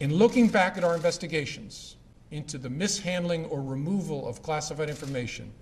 In looking back at our investigations into the mishandling or removal of classified information,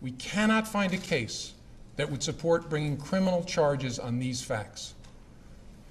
we cannot find a case that would support bringing criminal charges on these facts.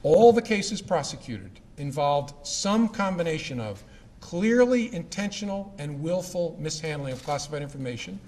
All the cases prosecuted involved some combination of clearly intentional and willful mishandling of classified information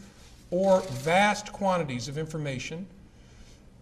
or vast quantities of information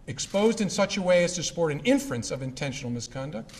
exposed in such a way as to support an inference of intentional misconduct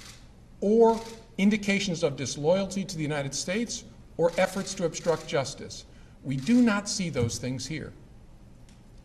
or indications of disloyalty to the United States or efforts to obstruct justice. We do not see those things here.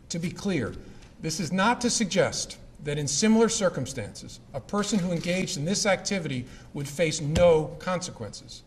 To be clear, this is not to suggest that in similar circumstances, a person who engaged in this activity would face no consequences.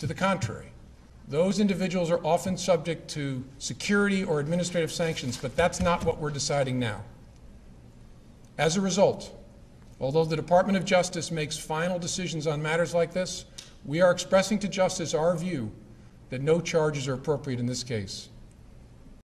To the contrary, those individuals are often subject to security or administrative sanctions, but that's not what we're deciding now. As a result, although the Department of Justice makes final decisions on matters like this, we are expressing to Justice our view that no charges are appropriate in this case.